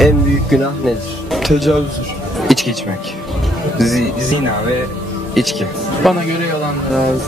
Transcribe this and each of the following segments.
En büyük günah nedir? Tecavüzdür. İçki içmek. Zi- zina ve içki. Bana göre yalandır abi.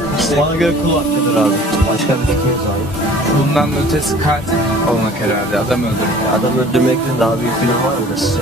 Bana göre kul hakkıdır abi. Başka bir fikriniz var mı? Bundan da ötesi katil olmak herhalde. Adam öldürmek. Adam öldürmekten daha büyük günah var mı sizce?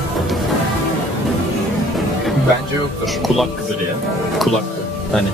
Bence yoktur. Kul hakkıdır ya. Kul hakkı. Hani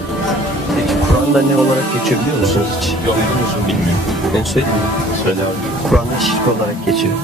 babaanne olarak geçiyor musunuz hiç? Yok. Biliyor musun? Bilmiyorum. Ben söyleyeyim? Söyle abi. Kur'an'da şirk olarak geçiyor.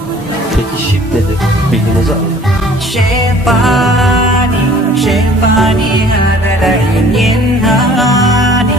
Peki şirk nedir? Bilginizi alın. Şeytani, şeytani hâdele yenhâni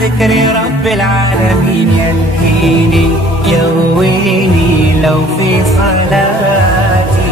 zikri rabbil alemin yelhini Yevvini lev fi salati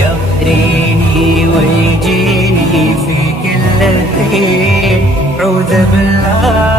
Yadrini ve cini fi killetin أعوذ بالله